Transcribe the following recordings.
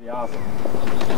Be awesome.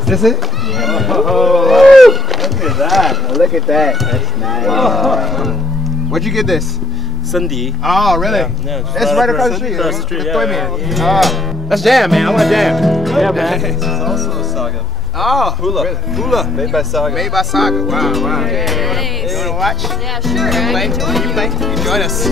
Is this it? Yeah. Oh, look at that. Oh, look at that. That's nice. Where'd you get this? Cindy. Oh, really? Yeah, yeah, it's That's right across the street. Across the street, yeah. Toy man. Oh, ah. that's jam, man. I want jam. Yeah, man. It's also a saga. Oh, Hula. really? Hula. Made by Saga. Made by Saga. Wow, wow. Nice. You wanna watch? Yeah, sure. You play? You you. play? You join us.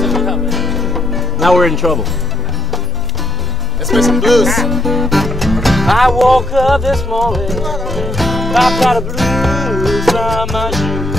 Now we're in trouble. Let's play some blues. I woke up this morning. I've got a blues from my shoes.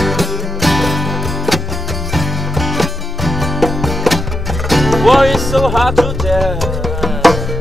Boy, it's so hard to tell.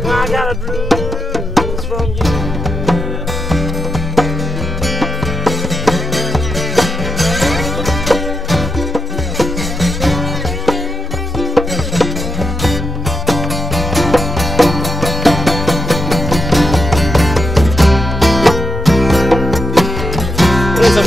I got a blues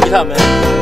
Some guitar, man.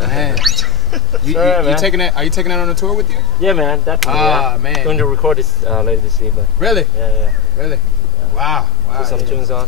man. You, Sure, you, you man. taking that? Are you taking that on a tour with you? Yeah, man. Definitely. Ah, yeah. man. Going to record this uh, later this year, but Really? yeah, yeah. Really? Wow. Wow. Put some yeah. tunes on.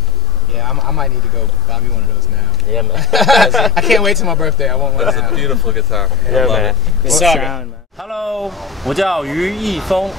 Yeah, I'm, I might need to go buy me one of those now. Yeah, man. I can't wait till my birthday. I want one That's now. a beautiful guitar. I Yeah, love man. it. Good Saga. sound, man. Hello，我叫于毅峰，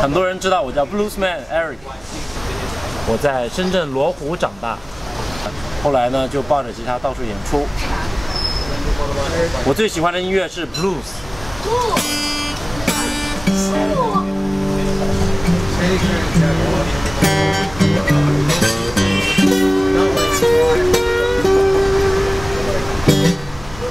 很多人知道我叫 Bluesman Eric。我在深圳罗湖长大，后来呢就抱着吉他到处演出。 我最喜欢的音乐是 blues。